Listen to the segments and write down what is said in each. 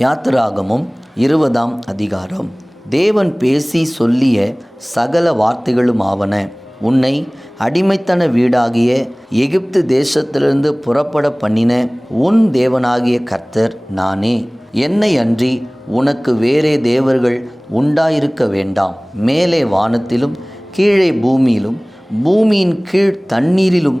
யாத்திராகமும் இருபதாம் அதிகாரம். தேவன் பேசி சொல்லிய சகல வார்த்தைகளும் ஆவன உன்னை அடிமைத்தன வீடாகிய எகிப்து தேசத்திலிருந்து புறப்பட பண்ணின உன் தேவனாகிய கர்த்தர் நானே. என்னை அன்றி உனக்கு வேறே தேவர்கள் உண்டாயிருக்க வேண்டாம். மேலே வானத்திலும் கீழே பூமியிலும் பூமியின் கீழ் தண்ணீரிலும்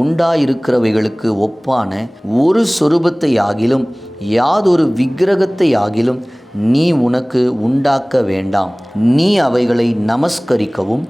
உண்டாயிருக்கிறவைகளுக்கு ஒப்பான ஒரு சொரூபத்தை ஆகிலும் யாதொரு விக்கிரகத்தை ஆகிலும் நீ உனக்கு உண்டாக்க வேண்டாம். நீ அவைகளை நமஸ்கரிக்கவும்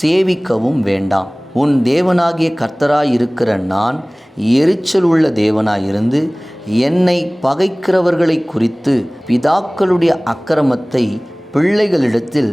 சேவிக்கவும் வேண்டாம். உன் தேவனாகிய கர்த்தராயிருக்கிற நான் எரிச்சல் உள்ள தேவனாயிருந்து என்னை பகைக்கிறவர்களை குறித்து பிதாக்களுடைய அக்கிரமத்தை பிள்ளைகளிடத்தில்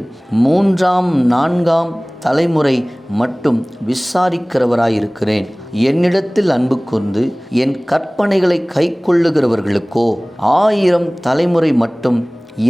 மூன்றாம் நான்காம் தலைமுறை மட்டும் விசாரிக்கிறவராயிருக்கிறேன். என்னிடத்தில் அன்பு கொண்டு என் கற்பனைகளை கைக்கொள்ளுகிறவர்களுக்கோ ஆயிரம் தலைமுறை மட்டும்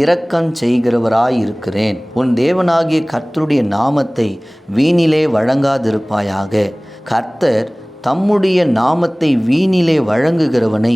இரக்கம் செய்கிறவராயிருக்கிறேன். உன் தேவனாகிய கர்த்தருடைய நாமத்தை வீணிலே வழங்காதிருப்பாயாக. கர்த்தர் தம்முடைய நாமத்தை வீணிலே வழங்குகிறவனை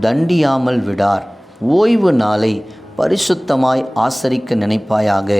தண்டியாமல் விடார். ஓய்வு நாளை பரிசுத்தமாய் ஆசரிக்க நினைப்பாயாக.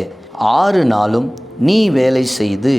ஆறு நாளும் நீ வேலை செய்து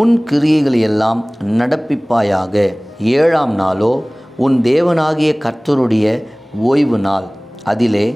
உன் கிரியைகளையெல்லாம் நடப்பிப்பாயாக. ஏழாம் நாளோ உன் தேவனாகிய கர்த்தருடைய ஓய்வு நாள். அதிலே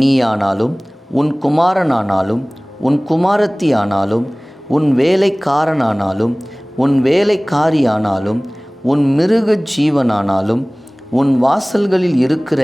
நீயானாலும் உன் குமாரனானாலும் உன் குமாரத்தி ஆனாலும் உன் வேலைக்காரனானாலும் உன் வேலைக்காரியானாலும் உன் மிருக ஜீவனானாலும் உன் வாசல்களில் இருக்கிற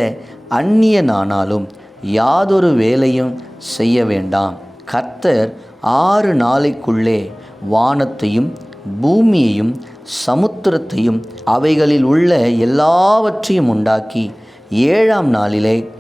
அந்நியனானாலும் யாதொரு வேலையும் செய்ய வேண்டாம். கர்த்தர் ஆறு நாளைக்குள்ளே வானத்தையும் பூமியையும் சமுத்திரத்தையும் அவைகளில் உள்ள எல்லாவற்றையும் உண்டாக்கி ஏழாம் நாளிலே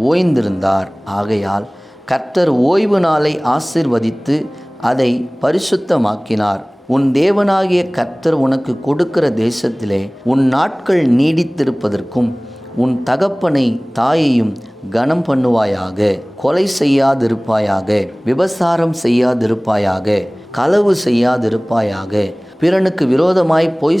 ஓய்ந்திருந்தார். ஆகையால் கர்த்தர் ஓய்வு நாளை ஆசிர்வதித்து அதை பரிசுத்தமாக்கினார். உன் தேவனாகிய கர்த்தர் உனக்கு கொடுக்கிற தேசத்திலே உன் நாட்கள் நீடித்திருப்பதற்கும் உன் தகப்பனை தாயையும் கனம் பண்ணுவாயாக கொலை செய்யாதிருப்பாயாக விபசாரம் செய்யாதிருப்பாயாக களவு செய்யாதிருப்பாயாக பிறனுக்கு விரோதமாய் பொய்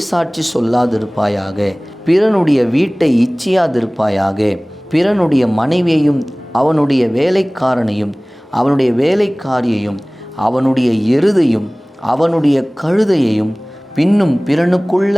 சாட்சி சொல்லாதிருப்பாயாக பிறனுடைய வீட்டை இச்சியாதிருப்பாயாக பிறனுடைய மனைவியையும் அவனுடைய வேலைக்காரனையும் அவனுடைய வேலைக்காரியையும் அவனுடைய எருதையும் அவனுடைய கழுதையையும் பின்னும் பிறனுக்குள்ள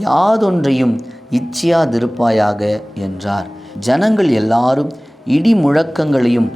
யாதொன்றையும் இச்சியாதிருப்பாயாக என்றார். ஜனங்கள் எல்லாரும் இடி முழக்கங்களையும்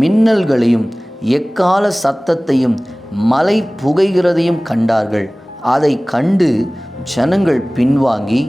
மின்னல்களையும் எக்கால சத்தத்தையும் மலை புகைகிறதையும் கண்டார்கள். அதை கண்டு ஜனங்கள் பின்வாங்கி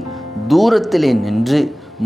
தூரத்திலே நின்று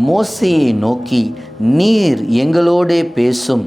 மோசையை நோக்கி நீர் எங்களோடே பேசும்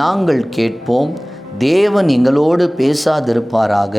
நாங்கள் கேட்போம் தேவன் எங்களோடு பேசாதிருப்பாராக.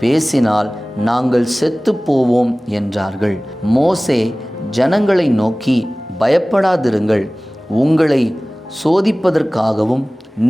பேசினால் நாங்கள் செத்து போவோம் என்றார்கள். மோசே ஜனங்களை நோக்கி பயப்படாதிருங்கள். உங்களை சோதிப்பதற்காகவும்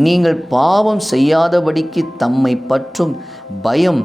நீங்கள் பாவம் செய்யாதபடிக்கு தம்மை பற்றும் பயம்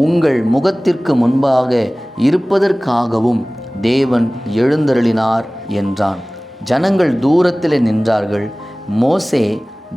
உங்கள் முகத்திற்கு முன்பாக இருப்பதற்காகவும் தேவன் எழுந்தருளினார் என்றான். ஜனங்கள் தூரத்தில் நின்றார்கள். மோசே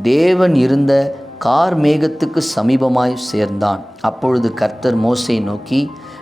தேவன் இருந்த கார் மேகத்துக்கு சமீபமாய் சேர்ந்தான். அப்பொழுது கர்த்தர் மோசை நோக்கி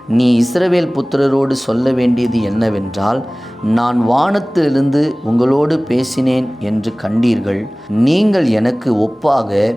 நீ இஸ்ரவேல் புத்திரரோடு சொல்ல வேண்டியது என்னவென்றால் நான் வானத்திலிருந்து உங்களோடு பேசினேன் என்று கண்டீர்கள். நீங்கள் எனக்கு ஒப்பாக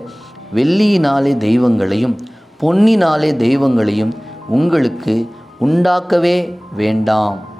வெள்ளியினாலே தெய்வங்களையும் பொன்னினாலே தெய்வங்களையும் உங்களுக்கு உண்டாக்கவே வேண்டாம்.